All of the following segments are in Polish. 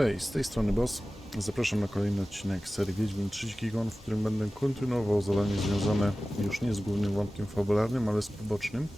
Cześć, z tej strony Boss. Zapraszam na kolejny odcinek serii Wiedźmin 3 Gigon, w którym będę kontynuował zadanie związane już nie z głównym wątkiem fabularnym, ale z pobocznym.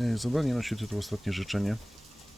E, Zadanie nosi tytuł Ostatnie Życzenie.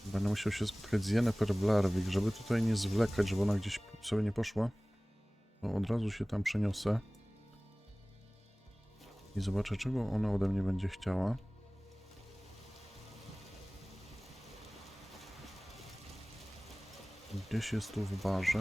Będę musiał się spotkać z Yennefer Blarwik, żeby tutaj nie zwlekać, żeby ona gdzieś sobie nie poszła. To od razu się tam przeniosę. I zobaczę, czego ona ode mnie będzie chciała. Gdzieś jest tu w barze.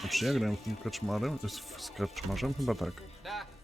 Znaczy ja grałem tym kaczmarem, w- z kaczmarzem? Chyba tak.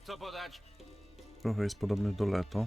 Co podać? Trochę jest podobny do Leto.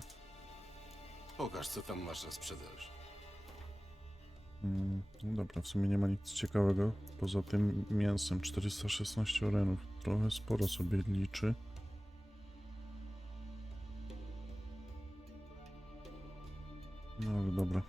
Pokaż, co tam masz na sprzedaż. Mm, no dobra, w sumie nie ma nic ciekawego. Poza tym mięsem 416 orenów. Trochę sporo sobie liczy. No ale dobra.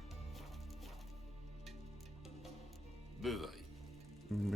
Bywaj.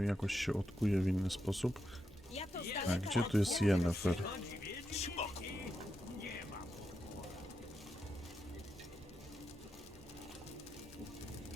Jakoś się odkuje w inny sposób. A gdzie tu jest Yennefer?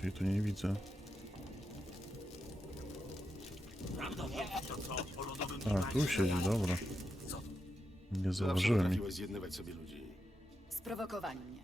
Jej tu nie widzę. A, tu siedzi, dobra. Nie zauważyłem potrafiłeś zjednywać sobie ludzi. Sprowokowali mnie.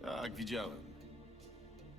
Tak, widziałem.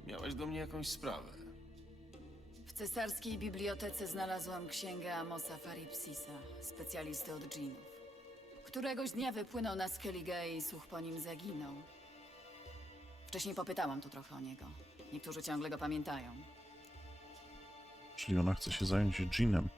Miałeś do mnie jakąś sprawę. W cesarskiej bibliotece znalazłam księgę Amosa Faripsisa, specjalisty od dżinów. Któregoś dnia wypłynął na Skellige i słuch po nim zaginął. Wcześniej popytałam tu trochę o niego. Niektórzy ciągle go pamiętają. Czyli ona chce się zająć dżinem.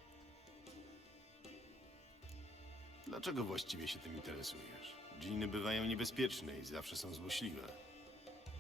Dlaczego właściwie się tym interesujesz? Dżiny bywają niebezpieczne i zawsze są złośliwe.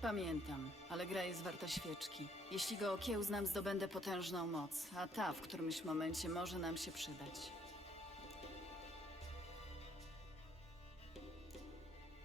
Pamiętam, ale gra jest warta świeczki. Jeśli go okiełznam, zdobędę potężną moc, a ta w którymś momencie może nam się przydać.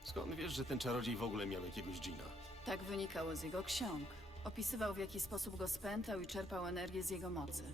Skąd wiesz, że ten czarodziej w ogóle miał jakiegoś dżina? Tak wynikało z jego ksiąg. Opisywał, w jaki sposób go spętał i czerpał energię z jego mocy.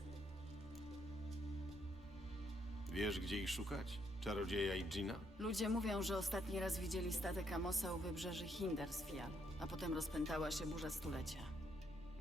Wiesz, gdzie ich szukać? Czarodzieja i dżina? Ludzie mówią, że ostatni raz widzieli statek Amosa u wybrzeży Hindersfjall, a potem rozpętała się burza stulecia.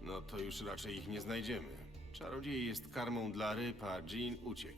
No to już raczej ich nie znajdziemy. Czarodziej jest karmą dla ryb, a dżin uciekł.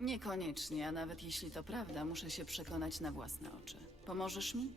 Niekoniecznie, a nawet jeśli to prawda, muszę się przekonać na własne oczy. Pomożesz mi?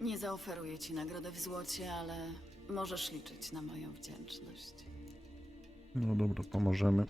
Nie zaoferuję ci nagrodę w złocie, ale możesz liczyć na moją wdzięczność. No dobra, pomożemy.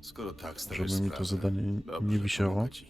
Skoro tak stawiasz Żeby mi to sprawę, zadanie dobrze, nie wisiało. pomogę ci.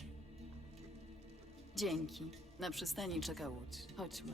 Dzięki. Na przystani czeka łódź. Chodźmy.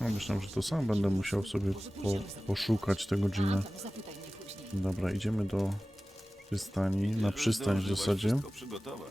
No, myślę, że to sam będę musiał sobie po, poszukać tego dżina. Dobra, idziemy do przystani. Na przystań w zdążyłaś zasadzie. wszystko przygotować.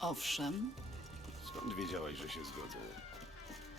Owszem, Skąd wiedziałaś, że się zgodzę?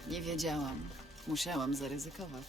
nie wiedziałam. Musiałam zaryzykować.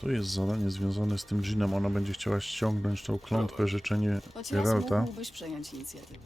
To jest zadanie związane z tym dżinem. Ona będzie chciała ściągnąć tą klątwę życzenie Choć raz Geralta. mógłbyś przejąć inicjatywę.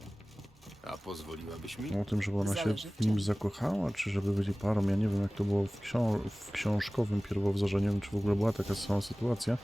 A pozwoliłabyś mi? O tym, żeby ona się Zależy w w nim zakochała, czy żeby byli parą. Ja nie wiem, jak to było w, książ w książkowym pierwowzorze. Nie wiem, czy w ogóle była taka sama sytuacja.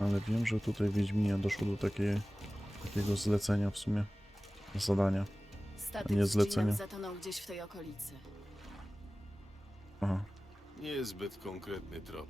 Ale wiem, że tutaj w Wiedźminie doszło do takiej, takiego zlecenia w sumie. Zadania. Statek Nie z zlecenie. zatonął gdzieś w tej okolicy. Aha. Niezbyt konkretny trop.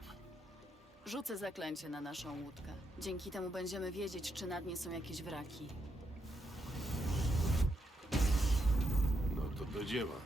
Rzucę zaklęcie na naszą łódkę. Dzięki temu będziemy wiedzieć, czy na dnie są jakieś wraki. No to do dzieła.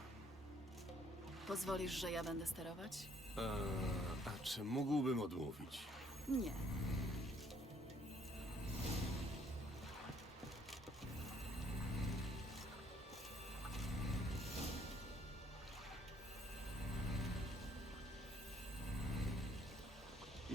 Pozwolisz, że ja będę sterować? A, a czy mógłbym odmówić? Nie.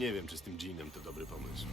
Nie wiem, czy z tym dżinem to dobry pomysł.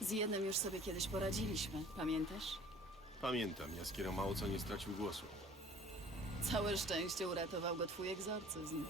Z jednym już sobie kiedyś poradziliśmy, pamiętasz? Pamiętam, Jaskiero mało co nie stracił głosu. Całe szczęście uratował go twój egzorcyzm.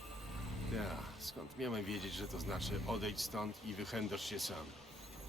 Ja, skąd miałem wiedzieć, że to znaczy odejdź stąd i wychędasz się sam?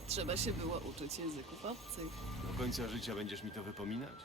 Trzeba się było uczyć języków obcych. Do końca życia będziesz mi to wypominać?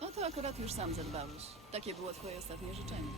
No to akurat już sam zadbałeś. Takie było twoje ostatnie życzenie.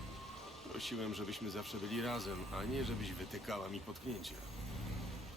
Prosiłem, żebyśmy zawsze byli razem, a nie żebyś wytykała mi potknięcia.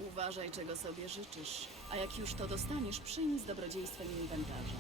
Uważaj, czego sobie życzysz. A jak już to dostaniesz, przyjmij z dobrodziejstwem inwentarza.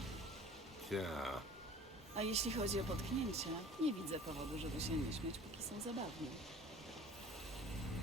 Ja, A jeśli chodzi o potknięcia, nie widzę powodu, żeby się nie śmiać, póki są zabawne.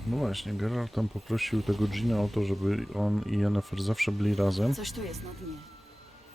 No właśnie, Geralt tam poprosił tego Gina o to, żeby on i Yennefer zawsze byli razem. Coś tu jest na dnie.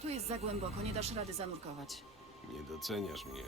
Tu jest za głęboko, nie dasz rady zanurkować. Nie doceniasz mnie.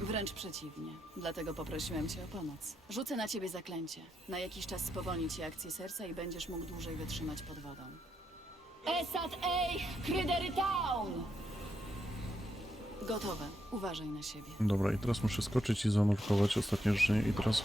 Wręcz przeciwnie. Dlatego poprosiłem cię o pomoc. Rzucę na ciebie zaklęcie. Na jakiś czas spowolni ci akcję serca i będziesz mógł dłużej wytrzymać pod wodą. Esat ej, Krydery Town! Gotowe. Uważaj na siebie. Dobra, i teraz muszę skoczyć i zanurkować ostatnie życzenie. I teraz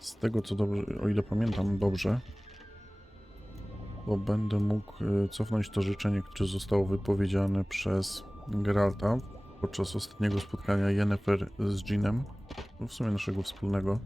z tego co dobrze, o ile pamiętam dobrze, bo będę mógł e, cofnąć to życzenie, które zostało wypowiedziane przez Geralta podczas ostatniego spotkania Yennefer z Jeanem, no w sumie naszego wspólnego.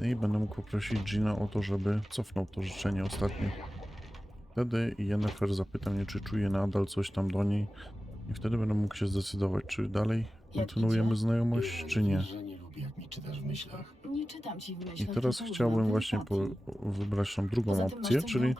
I będę mógł poprosić Gina o to, żeby cofnął to życzenie ostatnie. Wtedy Yennefer zapyta mnie, czy czuje nadal coś tam do niej i wtedy będę mógł się zdecydować, czy dalej kontynuujemy idzie? znajomość, czy nie. Wiesz, że nie lubię, jak mi czytasz w myślach. Nie czytam ci w myślach. I teraz chciałbym właśnie po, wybrać tą drugą opcję, czyli?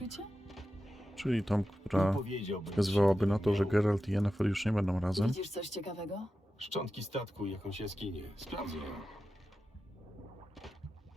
Czyli tą, która wskazywałaby na to, że Geralt i Yennefer już nie będą razem. Widzisz coś ciekawego? Szczątki statku i jakąś jaskinię. Sprawdzę ją.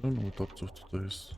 No, no utopców tutaj jest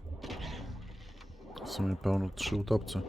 w sumie pełno, trzy utopce.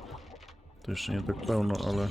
To jeszcze nie tak pełno, ale...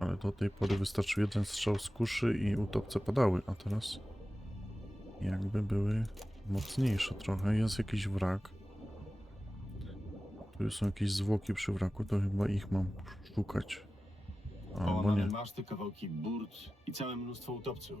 Ale do tej pory wystarczył jeden strzał z kuszy i utopce padały, a teraz jakby były mocniejsze trochę. Jest jakiś wrak. Tu są jakieś zwłoki przy wraku, to chyba ich mam szukać. Albo Połamane nie. maszty, kawałki burt i całe mnóstwo utopców.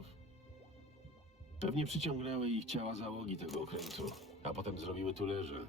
Pewnie przyciągnęły ich ciała załogi tego okrętu, a potem zrobiły tu leże.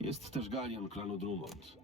Jest też galion klanu Drummond.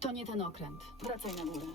To nie ten okręt. Wracaj na górę.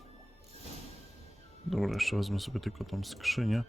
Dobra, jeszcze wezmę sobie tylko tą skrzynię.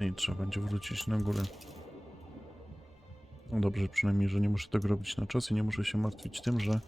I trzeba będzie wrócić na górę. No dobrze, przynajmniej, że nie muszę tego robić na czas i nie muszę się martwić tym, że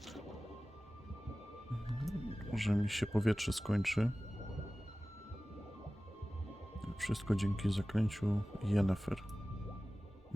że mi się powietrze skończy. Wszystko dzięki zaklęciu Yennefer.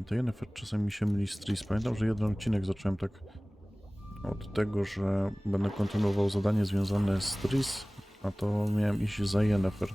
To Yennefer czasem mi się myli z Tris. Pamiętam, że jeden odcinek zacząłem tak od tego, że będę kontynuował zadanie związane z Tris, a to miałem iść za Yennefer.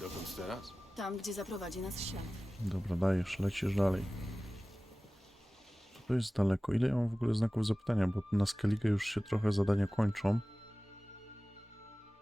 Dokąd teraz? Tam, gdzie zaprowadzi nas ślad. Dobra, dajesz, lecisz dalej. To jest daleko. Ile ja mam w ogóle znaków zapytania, bo na Skellige już się trochę zadania kończą.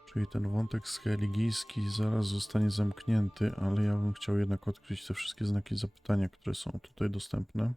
Czyli ten wątek skeligijski zaraz zostanie zamknięty, ale ja bym chciał jednak odkryć te wszystkie znaki zapytania, które są tutaj dostępne.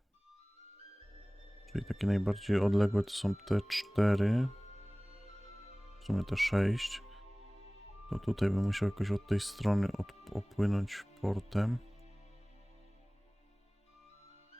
Czyli takie najbardziej odległe to są te cztery. W sumie te sześć. To tutaj bym musiał jakoś od tej strony od, opłynąć portem.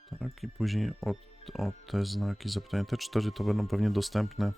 Tak, i później od, od te znaki zapytania. Te cztery to będą pewnie dostępne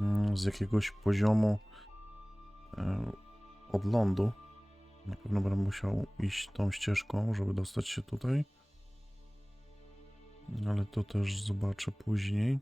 mm, z jakiegoś poziomu e, od lądu. Na pewno będę musiał iść tą ścieżką, żeby dostać się tutaj. Ale to też zobaczę później.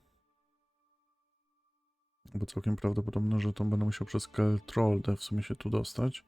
Bo całkiem prawdopodobne, że to będę musiał przez Keltrolde w sumie się tu dostać.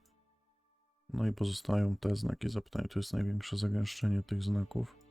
No i pozostają te znaki zapytania. Tu jest największe zagęszczenie tych znaków.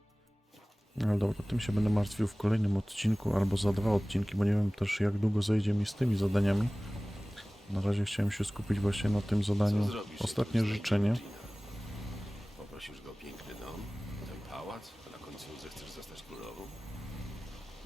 Ale dobra, tym się będę martwił w kolejnym odcinku, albo za dwa odcinki, bo nie wiem też jak długo zejdzie mi z tymi zadaniami. Na razie chciałem się skupić właśnie na tym zadaniu. zrobisz? Ostatnie jak życzenie. Poprosisz go o piękny dom, ten pałac, a na końcu zechcesz zostać królową?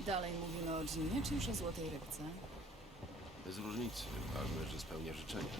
Dalej mówimy o dżinie, czy już o złotej rybce? Bez różnicy, ważne, że spełnia życzenia.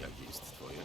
Jakie jest twoje?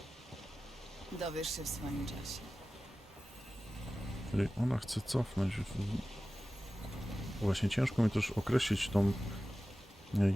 Dowiesz się w swoim czasie. Czyli ona chce cofnąć. Właśnie ciężko mi też określić tą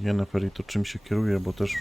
Yennefer i to czym się kieruje, bo też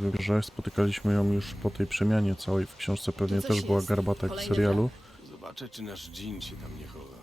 w- grze spotykaliśmy ją już po tej przemianie całej. W książce pewnie też była garbata jak w serialu. Zobaczę, czy nasz dżin się tam nie chowa.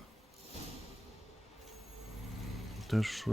Też y,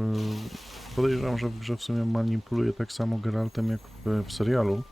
podejrzewam, że w grze w sumie manipuluje tak samo Geraltem jak w, w serialu.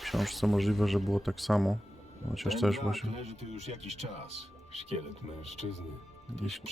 W książce możliwe, że było tak samo. Chociaż też właśnie leży tu już jakiś czas. Szkielet mężczyzny.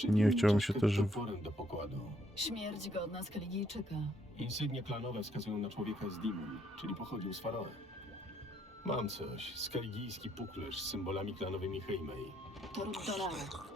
nie, nie chciałem się też... w- do pokładu. Śmierć godna Skeligijczyka. Insygnie klanowe wskazują na człowieka z Dimon, czyli pochodził z Faroe. Mam coś. Skeligijski puklerz z symbolami klanowymi Heimei. To Donara.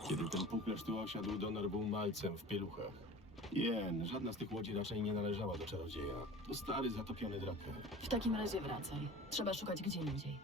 Kiedy ten puklerz tu osiadł, Donor był malcem w pieluchach. Jen, żadna z tych łodzi raczej nie należała do czarodzieja. To stary, zatopiony draker. W takim razie wracaj. Trzeba szukać gdzie indziej.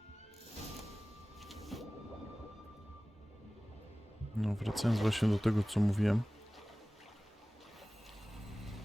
No, wracając właśnie do tego, co mówiłem,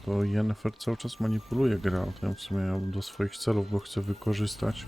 to Yennefer cały czas manipuluje Geraltem w sumie do swoich celów, bo chce wykorzystać.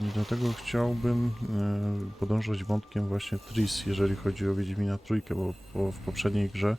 I dlatego chciałbym e, podążać wątkiem właśnie Tris, jeżeli chodzi o Wiedźmina Trójkę, bo po, w poprzedniej grze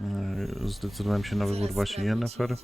e, zdecydowałem się na wybór właśnie idzie.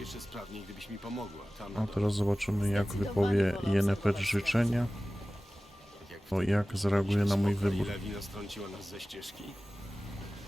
Jeszcze sprawniej, gdybyś mi pomogła. Tam a teraz zobaczymy jak wypowie obserwować życzenia, o jak zareaguje na mój wybór. Lawina strąciła nas ze ścieżki.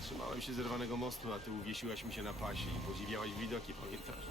Trzymałem się zerwanego mostu, a ty uwiesiłaś mi się na pasie i podziwiałaś widoki, pamiętasz?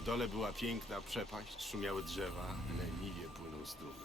W dole była piękna przepaść, szumiały drzewa, leniwie płynął strumy.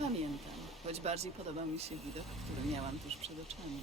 Pamiętam, choć bardziej podobał mi się widok, który miałam tuż przed oczami.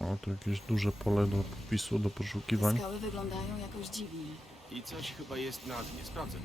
O, tu jakieś duże pole do popisu, do poszukiwań. Skały wyglądają jakoś dziwnie. I coś chyba jest na dnie, sprawdzę to.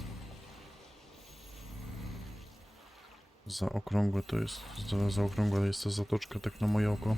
Za okrągłe to jest, za, za okrągła jest ta zatoczka, tak na moje oko.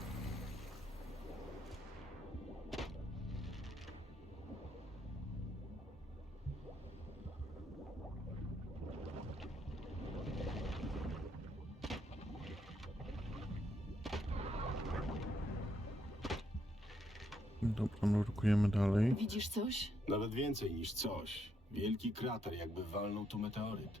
Dalej. Widzisz coś? Nawet więcej niż coś. Wielki krater, jakby walnął tu meteoryt.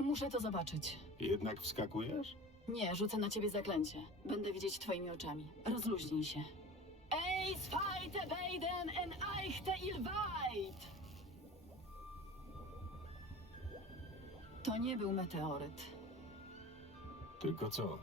Muszę to zobaczyć. Jednak wskakujesz? Nie, rzucę na ciebie zaklęcie. Będę widzieć twoimi oczami. Rozluźnij się. Ej, swajte beiden en eichte ilweit! To nie był meteoryt. Tylko co?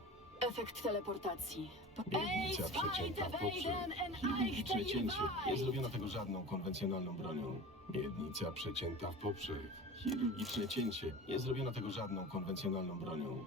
Efekt teleportacji. Biednica przecięta w poprzek. Chirurgiczne cięcie. Nie zrobiono tego żadną konwencjonalną bronią. Miednica przecięta w poprzek. Chirurgiczne cięcie. Nie zrobiono tego żadną konwencjonalną bronią.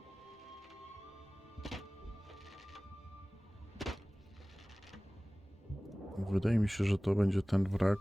Wydaje mi się, że to będzie ten wrak,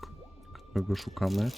którego szukamy.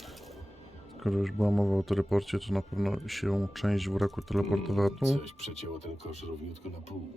Skoro już była mowa o teleporcie, to na pewno się część wraku teleportowała tu. Mm, Coś przecięło ten kosz równiutko na pół.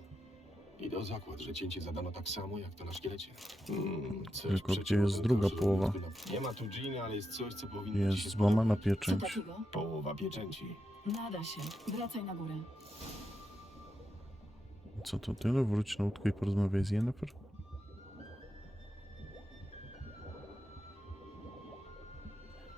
Idę o zakład, że cięcie zadano tak samo, jak to na szkielecie. Mm, coś Tylko gdzie jest druga połowa? Nie ma tu dżina, ale jest coś, co powinno ci się Jest złamana spodobać. Co pieczęć. takiego? Połowa pieczęci. Nada się. Wracaj na górę. Co to tyle? Wróć na łódkę i porozmawiaj z Yennefer.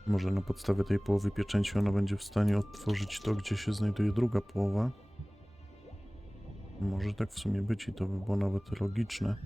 Może na podstawie tej połowy pieczęci ona będzie w stanie odtworzyć to, gdzie się znajduje druga połowa. Może tak w sumie być i to by było nawet logiczne.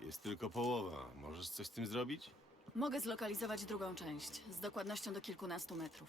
Jest tylko połowa. Możesz coś z tym zrobić? Mogę zlokalizować drugą część, z dokładnością do kilkunastu metrów.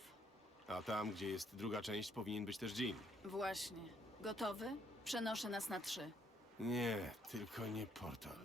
A tam, gdzie jest druga część, powinien być też Jean. Właśnie. Gotowy? Przenoszę nas na trzy. Nie, tylko nie portal.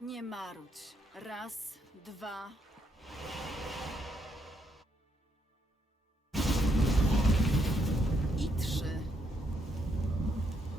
Nie marudź. Raz, dwa. I trzy.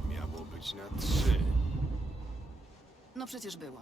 Miało być na trzy. No przecież było.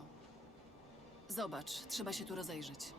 Zobacz, trzeba się tu rozejrzeć.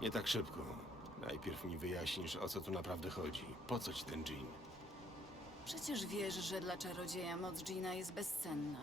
Nie tak szybko. Najpierw mi wyjaśnisz, o co tu naprawdę chodzi. Po co ci ten Jean? Przecież wiesz, że dla czarodzieja moc Gina jest bezcenna.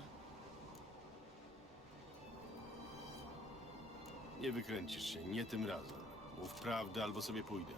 Nie wykręcisz się, nie tym razem. Mów prawdę, albo sobie pójdę.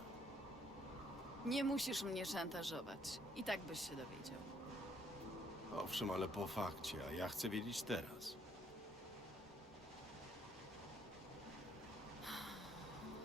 Nie musisz mnie szantażować. I tak byś się dowiedział. Owszem, ale po fakcie, a ja chcę wiedzieć teraz.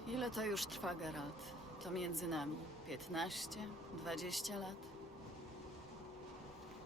Ile to już trwa, Geralt? To między nami 15, 20 lat?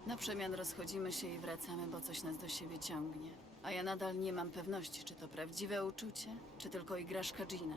Na przemian rozchodzimy się i wracamy, bo coś nas do siebie ciągnie. A ja nadal nie mam pewności, czy to prawdziwe uczucie, czy tylko igraszka Gina.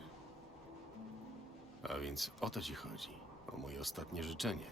A więc o to ci chodzi. O moje ostatnie życzenie.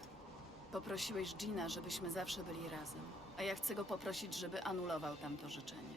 Poprosiłeś Gina, żebyśmy zawsze byli razem. a ja chcę go poprosić, żeby anulował tamto życzenie.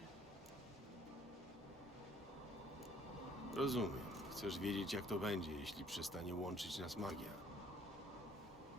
Rozumiem. Chcesz wiedzieć, jak to będzie, jeśli przestanie łączyć nas magia.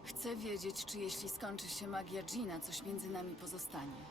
Chcę wiedzieć, czy jeśli skończy się magia Gina, coś między nami pozostanie.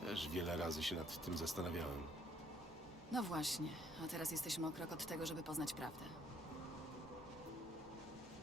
Też wiele razy się nad tym zastanawiałem. No właśnie, a teraz jesteśmy o krok od tego, żeby poznać prawdę.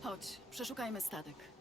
Chodź, przeszukajmy statek.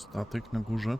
Statek na górze.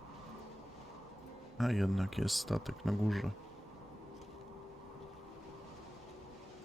A jednak jest statek na górze.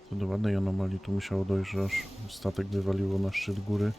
Co do ładnej anomalii tu musiało dojść, że aż statek wywaliło na szczyt góry.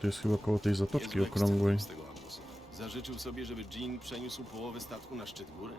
To jest chyba koło tej zatoczki okrągłej. ekscentryk z tego Amosa. Zażyczył sobie, żeby Jean przeniósł połowę statku na szczyt góry?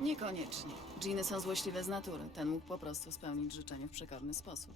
Niekoniecznie. Dżiny są złośliwe z natury. Ten mógł po prostu spełnić życzenie w przekorny sposób.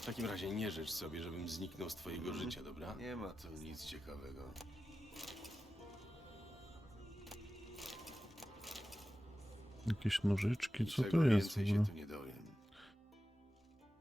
W takim razie nie życz sobie, żebym zniknął z twojego życia, dobra? Nie ma tu nic ciekawego. Jakieś nożyczki, co to jest w więcej ogóle? się tu nie dowiem.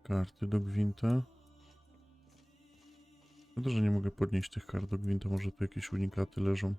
Karty do gwinta. Szkoda, że nie mogę podnieść tych kart do gwinta, może tu jakieś unikaty leżą.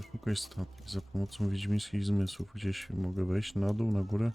Przeszukaj statek za pomocą wiedźmińskich zmysłów. Gdzieś mogę wejść na dół, na górę?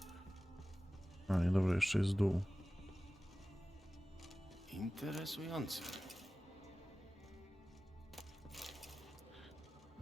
A, nie, dobra, jeszcze jest dół. Interesujące.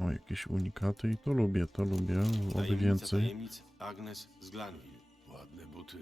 O, jakieś unikaty i to lubię, to lubię. Oby więcej. tajemnic Agnes z Glanville. Ładne buty.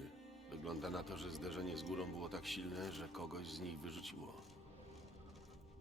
Wygląda na to, że zderzenie z górą było tak silne, że kogoś z nich wyrzuciło.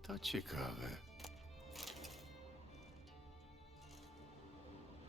To ciekawe.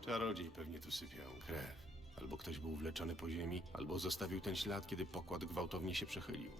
Czarodziej pewnie tu sypiał. Krew. Albo ktoś był wleczony po ziemi, albo zostawił ten ślad, kiedy pokład gwałtownie się przechylił.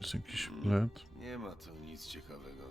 Jest jakiś led. Nie ma tu nic ciekawego.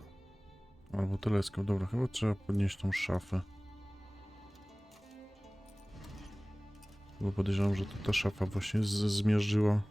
Albo teleskop. Dobra, chyba trzeba podnieść tą szafę. Bo podejrzewam, że to ta szafa właśnie z- zmierzyła,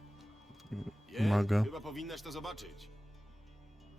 Maga. Chyba powinnaś to zobaczyć.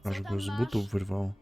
aż go z butów wyrwało.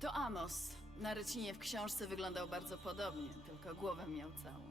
To Amos. Na rycinie w książce wyglądał bardzo podobnie, tylko głowę miał całą.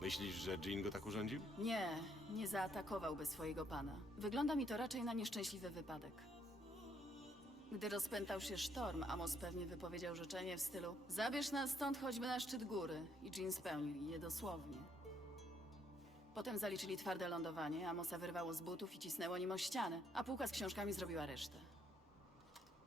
Myślisz, że Jean go tak urządził? Nie, nie zaatakowałby swojego pana. Wygląda mi to raczej na nieszczęśliwy wypadek. Gdy rozpętał się sztorm, Amos pewnie wypowiedział życzenie w stylu Zabierz nas stąd choćby na szczyt góry. I Jean spełnił je dosłownie. Potem zaliczyli twarde lądowanie, Amosa wyrwało z butów i cisnęło nim o ścianę, a półka z książkami zrobiła resztę.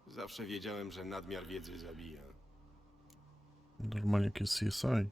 Zawsze wiedziałem, że nadmiar wiedzy zabija. Normalnie jak jest CSI.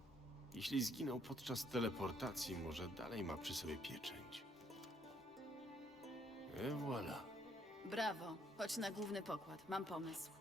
Jeśli zginął podczas teleportacji, może dalej ma przy sobie pieczęć. E voilà. Brawo, chodź na główny pokład, mam pomysł.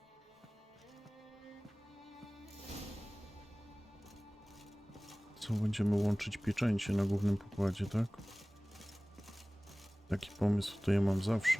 Co, będziemy łączyć pieczęcie na głównym pokładzie, tak? Taki pomysł to ja mam zawsze.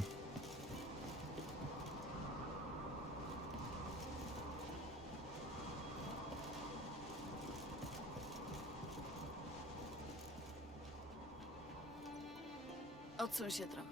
Odsuń się trochę.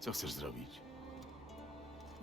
Co chcesz zrobić?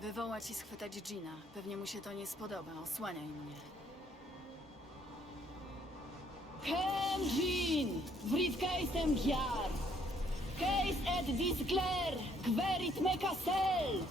Wywołać i schwytać Gina. Pewnie mu się to nie spodoba. Osłaniaj mnie. Hem Jean, briefcase'em giar. Case et discler, querit me casel.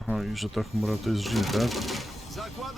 Aha, i że ta chmura to jest tak?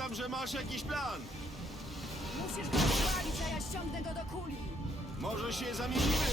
Zakładam, że masz jakiś plan! Musisz go spalić, a ja ściągnę go do kuli. Może się zamienimy?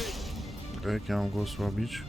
A jak ja mam go osłabić?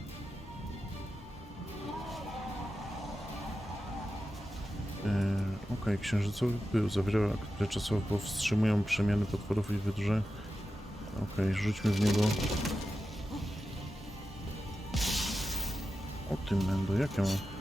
Eee, Okej, księżycowy pył zawiera, które czasowo powstrzymują przemiany potworów i wydrze. Okej, rzućmy w niego. O tym Mendo, jak ja mam?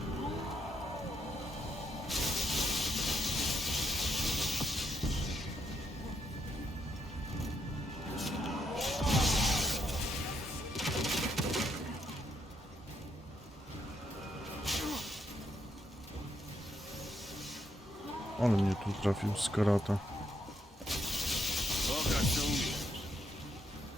Trafił z karata.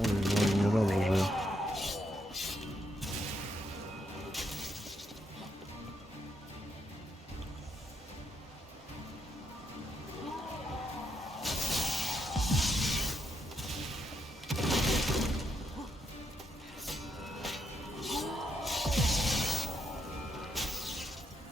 Oj, oj, niedobrze, że...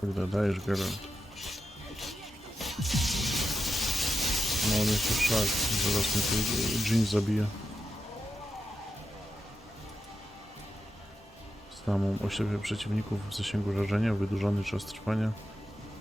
Kurde, dajesz Geralt. No, ale jeszcze szak, zaraz mnie tu Jean zabije. Samą oślepia przeciwników w zasięgu rażenia, wydłużony czas trwania,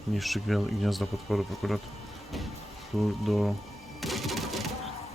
niszczy gniazda potworów. Akurat tu do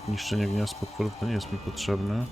niszczenia gniazd potworów to nie jest mi potrzebne.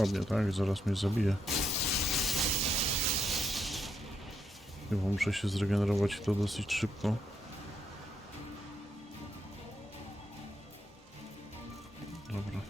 O, słabie, tak? Zaraz mnie zabije. Chyba muszę się zregenerować i to dosyć szybko. Dobra.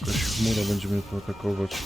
Jakaś chmura będzie mnie tu atakować.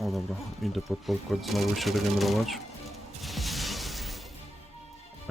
O dobra, idę pod pokład znowu się regenerować.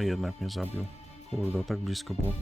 A jednak mnie zabił. Kurde, tak blisko było.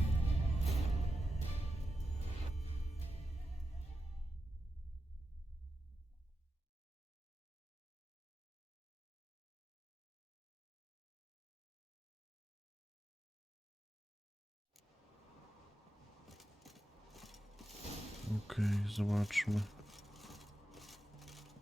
Okej, zobaczmy.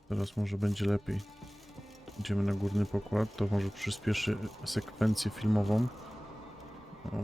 Teraz może będzie lepiej. Idziemy na górny pokład, to może przyspieszy sekwencję filmową.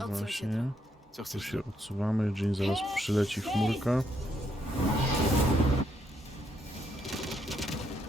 O właśnie. Co Tu chcesz? się odsuwamy, Jean zaraz przyleci chmurka.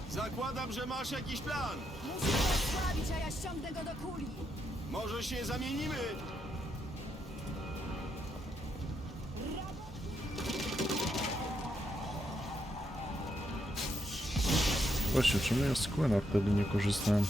Zakładam, że masz jakiś plan. Muszę go osłabić, a ja ściągnę go do kuli! Może się zamienimy? Właśnie, czemu ja z Quena wtedy nie korzystałem?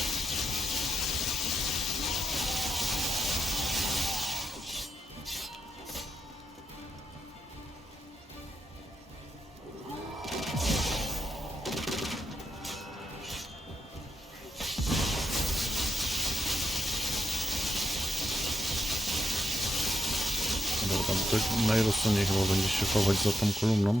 Tam tak najrozsądniej chyba będzie się chować za tą kolumną.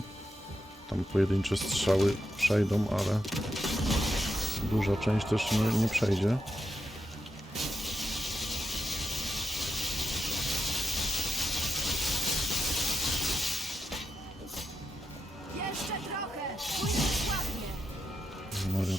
Tam pojedyncze strzały przejdą, ale duża część też nie, nie przejdzie.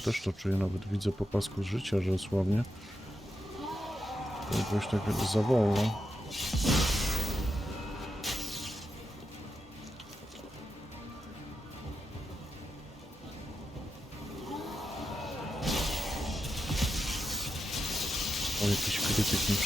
Ja też to czuję, nawet widzę po pasku życia, że słabnie. To jakoś tak za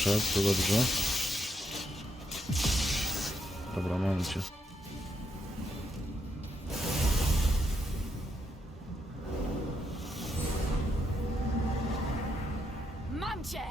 wszedł, to dobrze. Dobra, mam cię. Mam cię!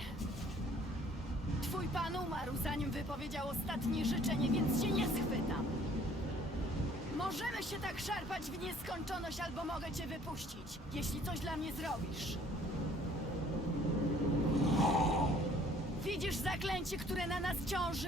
Twój pan umarł, zanim wypowiedział ostatnie życzenie, więc się nie schwytam. Możemy się tak szarpać w nieskończoność, albo mogę cię wypuścić, jeśli coś dla mnie zrobisz. Widzisz zaklęcie, które na nas ciąży?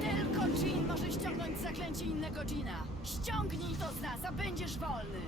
Tylko Jean może ściągnąć zaklęcie innego Jeana. Ściągnij to z nas, a będziesz wolny.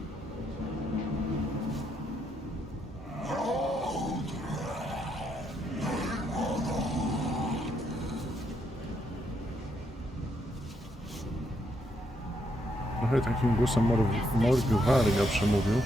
Trochę takim głosem Mor Morgwarga przemówił.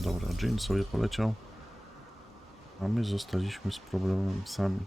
Dobra, Jean sobie poleciał. A my zostaliśmy z problemem sami.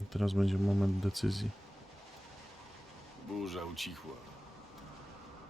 I teraz będzie moment decyzji. Burza ucichła.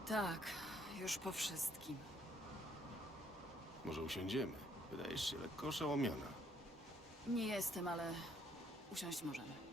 Tak, już po wszystkim. Może usiądziemy? Wydajesz się lekko oszołomiona. Nie jestem, ale usiąść możemy.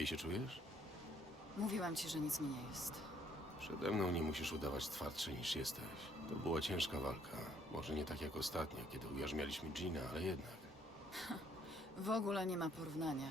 Lepiej się czujesz? Mówiłam ci, że nic mi nie jest. Przede mną nie musisz udawać twardszy niż jesteś. To była ciężka walka. Może nie tak jak ostatnio, kiedy ujarzmialiśmy Gina, ale jednak. W ogóle nie ma porównania.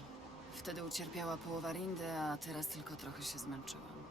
Wtedy ucierpiała połowa rindy, a teraz tylko trochę się zmęczyłam.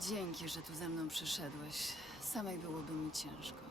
Dzięki, że tu ze mną przyszedłeś. Samej byłoby mi ciężko.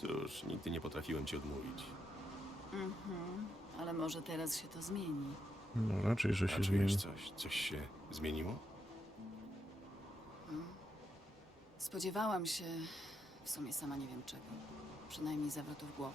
Cóż, nigdy nie potrafiłem ci odmówić. Mhm, ale może teraz się to zmieni. No raczej, że A się czujesz zmieni. coś? Coś się zmieniło? Spodziewałam się, w sumie sama nie wiem czego, przynajmniej zawrotów głowy.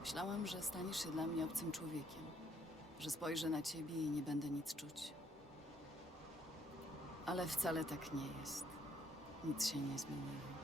Myślałam, że staniesz się dla mnie obcym człowiekiem, że spojrzę na ciebie i nie będę nic czuć. Ale wcale tak nie jest. Nic się nie zmieniło.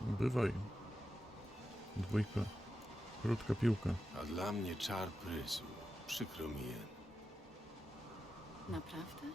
Bywaj. Dwójka. Krótka piłka. A dla mnie czar prysu. Przykro mi jen. Naprawdę?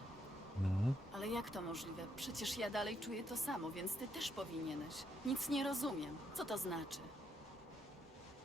No. Ale jak to możliwe? Przecież ja dalej czuję to samo, więc ty też powinieneś. Nic nie rozumiem. Co to znaczy?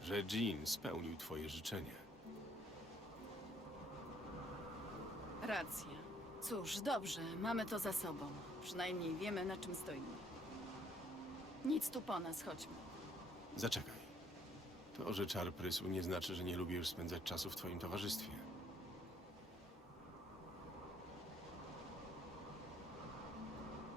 Że Jean spełnił twoje życzenie. Racja. Cóż, dobrze, mamy to za sobą. Przynajmniej wiemy, na czym stoimy. Nic tu po nas, chodźmy. Zaczekaj. To, że czar prysu nie znaczy, że nie lubisz spędzać czasu w twoim towarzystwie.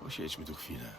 Posiedźmy tu chwilę.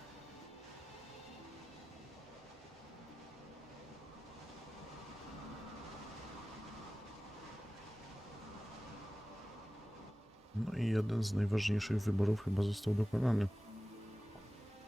No i jeden z najważniejszych wyborów chyba został dokonany.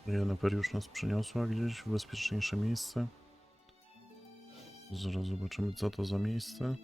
Jennifer już nas przeniosła gdzieś w bezpieczniejsze miejsce. Zaraz zobaczymy co to za miejsce.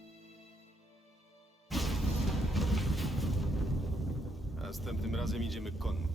Następnym razem idziemy konno.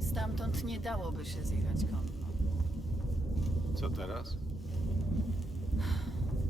Stamtąd nie dałoby się zjechać konno. Co teraz?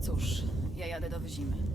Cóż, ja jadę do Wyzimy.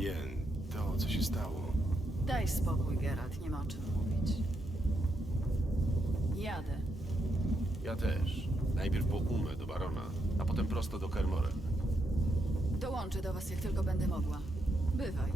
Jen, to co się stało? Daj spokój, Geralt, nie ma o czym mówić. Jadę. Ja też. Najpierw po Umę do Barona, a potem prosto do Kermoren. Dołączę do was, jak tylko będę mogła. Bywaj.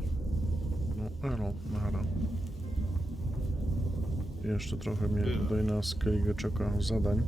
No, elo, nara. Jeszcze trochę mnie Bywa. tutaj na Skellige czeka zadań.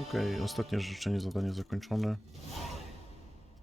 Okej, ostatnie życzenie, zadanie zakończone.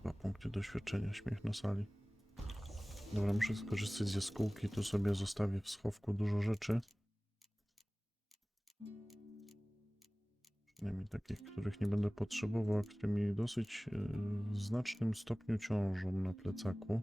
Dwa punkty doświadczenia, śmiech na sali. Dobra, muszę skorzystać z jaskółki, tu sobie zostawię w schowku dużo rzeczy. Przynajmniej takich, których nie będę potrzebował, a które mi dosyć e, w znacznym stopniu ciążą na plecaku.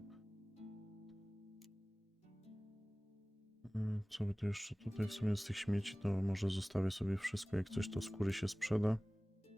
E, Co by tu jeszcze tutaj w sumie z tych śmieci, to może zostawię sobie wszystko, jak coś to skóry się sprzeda.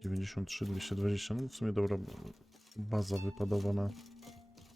93, 220, no w sumie dobra baza wypadowa na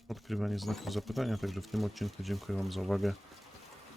odkrywanie znaków zapytania, także w tym odcinku dziękuję Wam za uwagę.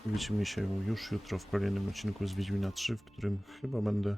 Widzimy się już jutro w kolejnym odcinku z Wiedźmina 3, w którym chyba będę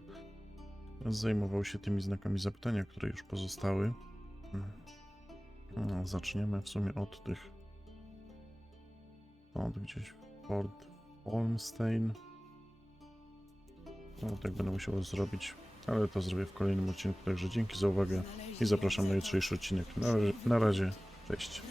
zajmował się tymi znakami zapytania, które już pozostały. No, zaczniemy w sumie od tych od gdzieś Fort Olmstein. No, tak będę musiał zrobić, ale to zrobię w kolejnym odcinku, także dzięki za uwagę i zapraszam na jutrzejszy odcinek. Na, na razie, cześć.